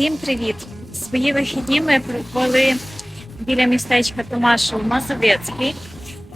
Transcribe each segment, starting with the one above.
Всім привіт! Свої вихідні ми провели біля містечка Томашев Мазовецький.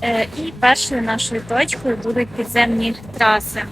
Е, І першою нашою точкою будуть підземні траси.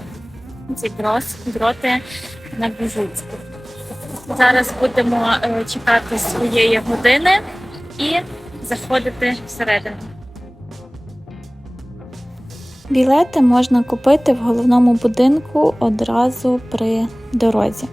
Ці гроти на Біжуцьку. Зараз будемо е, чекати своєї години і заходити всередину. Білети можна купити в головному будинку одразу при дорозі.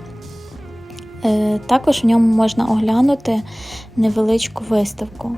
Е, Також в ньому можна оглянути невеличку виставку.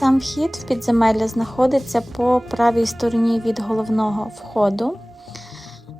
Сам вхід в підземелля знаходиться по правій стороні від головного входу.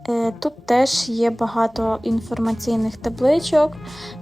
Е, Тут теж є багато інформаційних табличок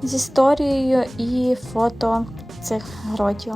з історією і фото цих гротів.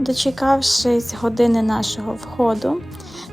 Дочекавшись години нашого входу,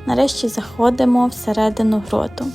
нарешті заходимо всередину гроту,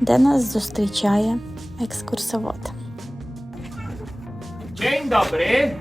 де нас зустрічає екскурсовод. Dzień dobry.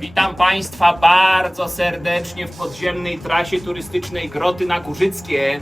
Witam Państwa bardzo serdecznie w podziemnej trasie turystycznej Groty na Górzyckie.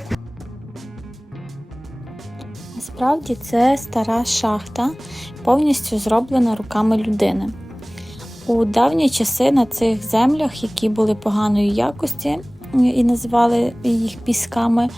Насправді це стара шахта, повністю зроблена руками людини. У давні часи на цих землях, які були поганої якості і називали їх пісками,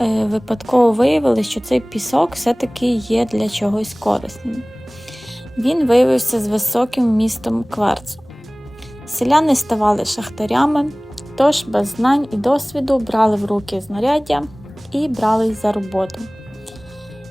е, випадково виявили, що цей пісок все-таки є для чогось корисним. Він виявився з високим вмістом кварцу. Селяни ставали шахтарями, тож без знань і досвіду брали в руки знаряддя і брались за роботу.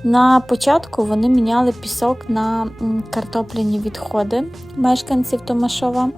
На початку вони міняли пісок на картопляні відходи мешканців Томашова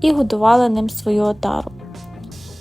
і годували ним свою отару.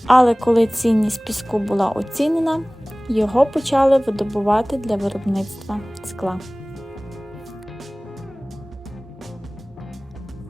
Але коли цінність піску була оцінена, його почали видобувати для виробництва скла.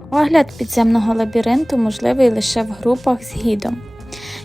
Огляд підземного лабіринту можливий лише в групах з гідом,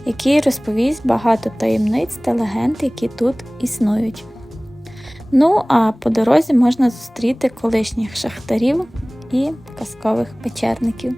який розповість багато таємниць та легенд, які тут існують. Ну, а по дорозі можна зустріти колишніх шахтарів і казкових печерників.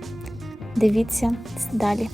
Дивіться далі.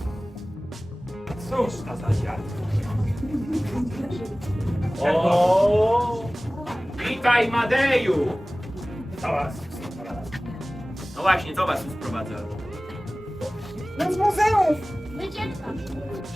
Witaj Madeju! Co was sprowadza? No właśnie, co was tu sprowadza? No z muzeum!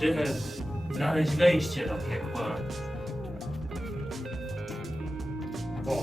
Czy znaleźć wejście do piekła? O,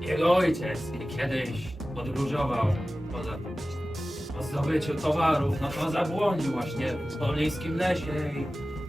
Jego ojciec kiedyś podróżował po, za- po zdobyciu towarów, no to zabłądził właśnie w poblińskim lesie i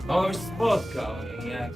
kogoś spotkał. I jak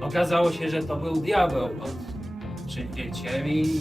okazało się, że to był diabeł pod przykryciem i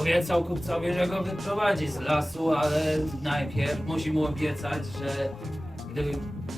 obiecał kupcowi, że go wyprowadzi z lasu, ale najpierw musi mu obiecać, że gdy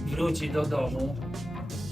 wróci do domu,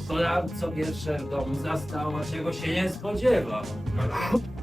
Solan co pierwsze w domu zastała, czego się nie spodziewał.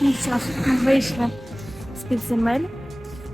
Ну що ми вийшли з підземель.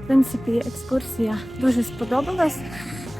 В принципі, екскурсія дуже сподобалась,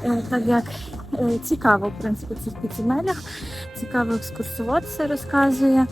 е, так як е, цікаво, в принципі, в цих підземеллях. Цікаво екскурсовод все розказує.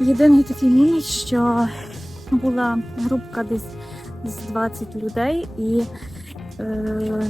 Єдиний такий мінус, що була групка десь з 20 людей і е,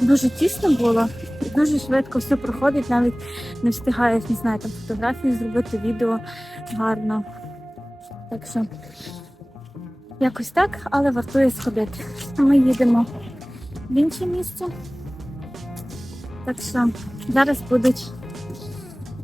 дуже тісно було, дуже швидко все проходить, навіть не встигаєш, не знаю, там фотографії зробити, відео гарно. Так що якось так, але вартує сходити. Ми їдемо в інше місце. Так що зараз будуть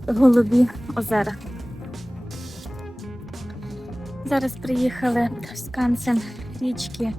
голубі озера. Зараз приїхали в скансен річки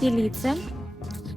Піліце.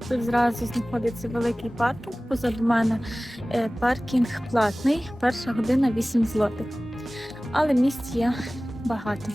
Тут зразу знаходиться великий паркінг. Позаду мене е, паркінг платний. Перша година 8 злотих. Але місць є багато.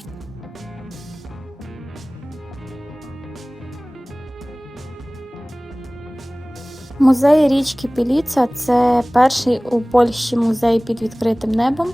Музей річки Піліца це перший у Польщі музей під відкритим небом,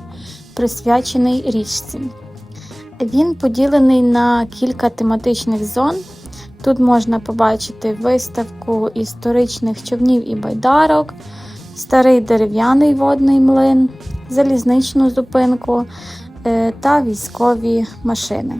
присвячений річці. Він поділений на кілька тематичних зон. Тут можна побачити виставку історичних човнів і байдарок, старий дерев'яний водний млин, залізничну зупинку е, та військові машини.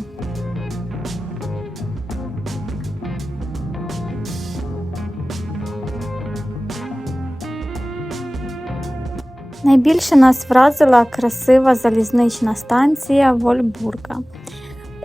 Найбільше нас вразила красива залізнична станція Вольбурга.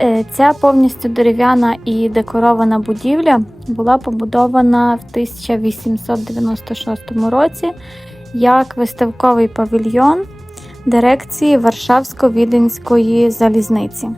Е, Ця повністю дерев'яна і декорована будівля була побудована в 1896 році як виставковий павільйон дирекції Варшавсько-Віденської залізниці.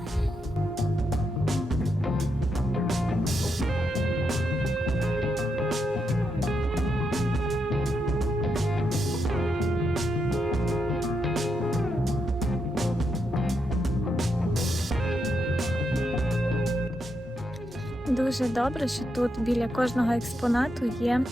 Дуже добре, що тут біля кожного експонату є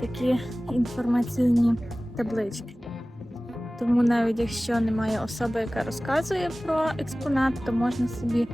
такі інформаційні таблички. Тому навіть якщо немає особи, яка розказує про експонат, то можна собі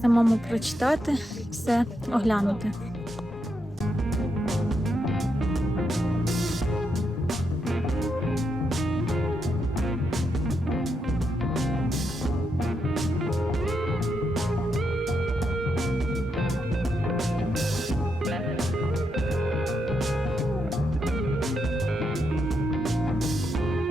самому прочитати, все оглянути.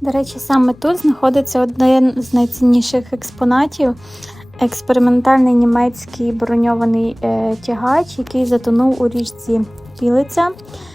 До речі, саме тут знаходиться один з найцінніших експонатів експериментальний німецький броньований е, тягач, який затонув у річці Пілиця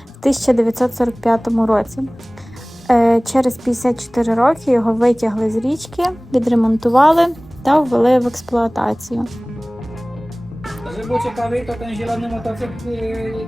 в 1945 році. Е, через 54 роки його витягли з річки, відремонтували та ввели в експлуатацію. Żeby było ciekawiej, to ten zielony motocykl,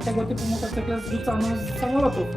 tego typu motocykle zrzucano z samolotów.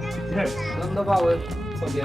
Lądowały sobie.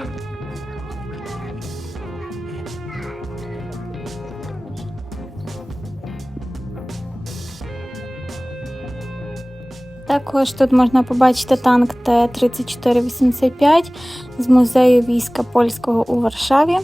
Також тут можна побачити танк Т-3485 з музею війська польського у Варшаві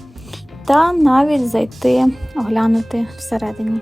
та навіть зайти оглянути всередині.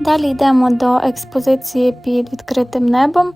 Далі йдемо до експозиції під відкритим небом,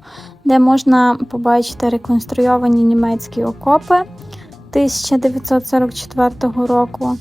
де можна побачити реконструйовані німецькі окопи 1944 року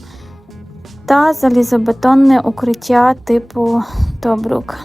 та залізобетонне укриття типу Тобрук.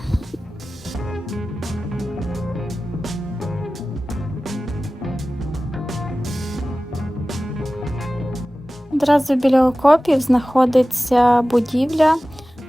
Одразу біля окопів знаходиться будівля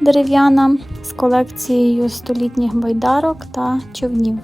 дерев'яна з колекцією столітніх байдарок та човнів.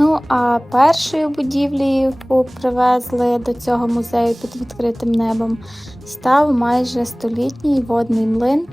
Ну, а першою будівлею, яку привезли до цього музею під відкритим небом, став майже столітній водний млин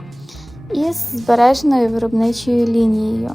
із збереженою виробничою лінією,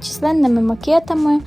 численними макетами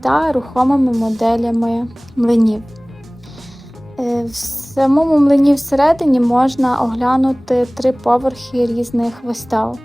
та рухомими моделями млинів. Е, В самому млині всередині можна оглянути три поверхи різних вистав.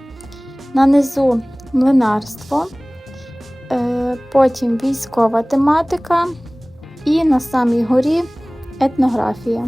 На низу млинарство, потім військова тематика і на самій горі етнографія.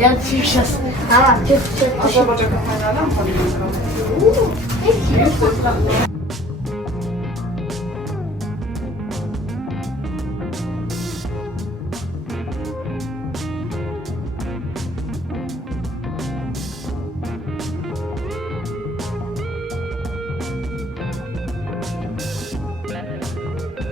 Ja ci się stała dziewczyna. A zobacz, jaka fajna lampa.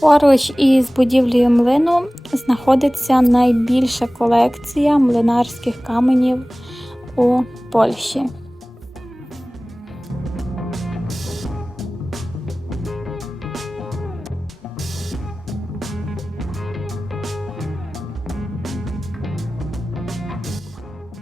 Поруч із будівлею млину знаходиться найбільша колекція млинарських каменів у Польщі.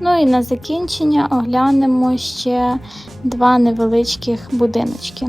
Ну і на закінчення оглянемо ще два невеличких будиночки.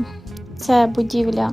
Це будівля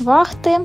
вахти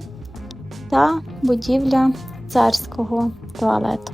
та будівля царського туалету.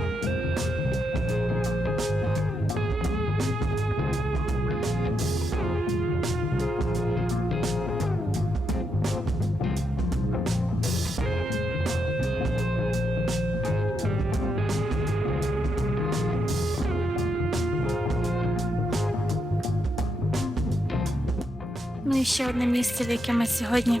Ще одне місце, в яке ми сьогодні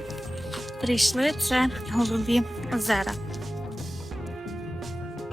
прийшли, це Голубі озера.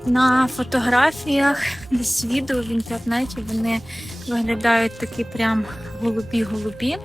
На фотографіях, десь відео в інтернеті вони виглядають такі прям голубі-голубі.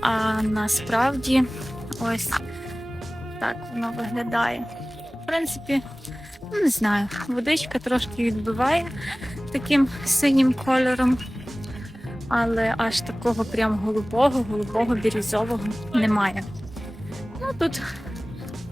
А насправді ось так воно виглядає. В принципі, ну не знаю, водичка трошки відбиває таким синім кольором але аж такого прям голубого, голубого, бірюзового немає. Ну тут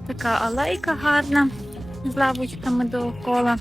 така алейка гарна з лавочками довкола.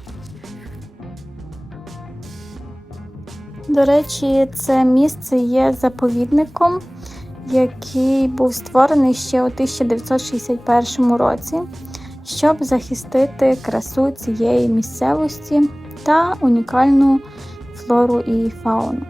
До речі, це місце є заповідником, який був створений ще у 1961 році, щоб захистити красу цієї місцевості та унікальну флору і фауну.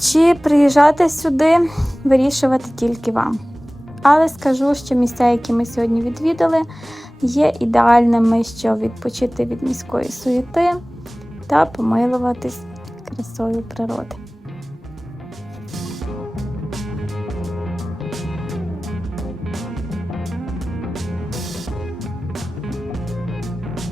Чи приїжджати сюди, вирішувати тільки вам. Але скажу, що місця, які ми сьогодні відвідали, є ідеальними, щоб відпочити від міської суєти та помилуватись красою природи.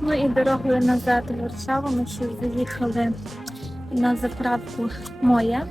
Ну і дорогою назад у Варшаву ми ще заїхали на заправку моя.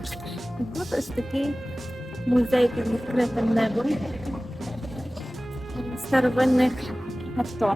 Тут ось такий музей під відкритим небом старовинних авто.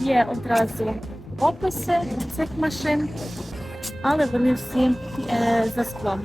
Є одразу описи цих машин, але вони всі е, за склом.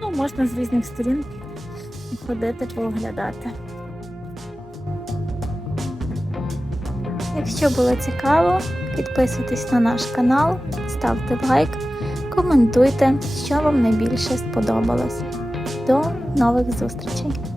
Ну, можна з різних сторін ходити, пооглядати. Якщо було цікаво, підписуйтесь на наш канал, ставте лайк, коментуйте, що вам найбільше сподобалось. До нових зустрічей!